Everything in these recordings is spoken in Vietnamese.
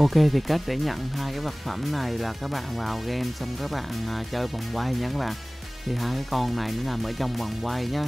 Ok thì cách để nhận hai cái vật phẩm này là các bạn vào game xong các bạn à, chơi vòng quay nha các bạn. Thì hai cái con này nó nằm ở trong vòng quay nhá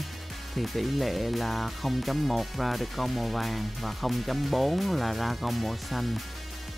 thì tỷ lệ là 0.1 ra được con màu vàng và 0.4 là ra con màu xanh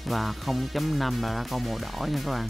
và 0.5 là ra con màu đỏ nha các bạn.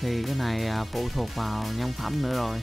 Thì cái này à, phụ thuộc vào nhân phẩm nữa rồi.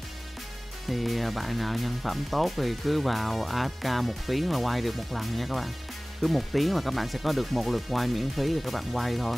Thì à, bạn nào nhân phẩm tốt thì cứ vào AFK một tiếng là quay được một lần nha các bạn cứ một tiếng là các bạn sẽ có được một lượt quay miễn phí để các bạn quay thôi.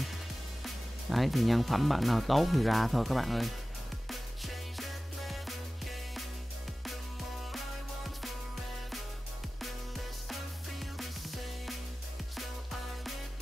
Đấy thì nhân phẩm bạn nào tốt thì ra thôi các bạn ơi.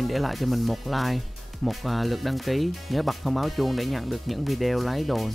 Để lại cho mình một like một à, lượt đăng ký. Nhớ bật thông báo chuông để nhận được những video lấy đồ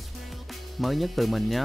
mới nhất từ mình nhé.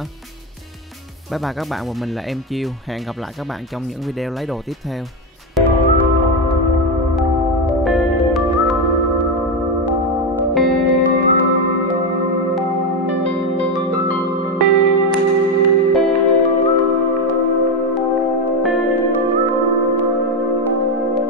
Bye bye các bạn và mình là em chiêu. Hẹn gặp lại các bạn trong những video lấy đồ tiếp theo.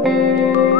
Música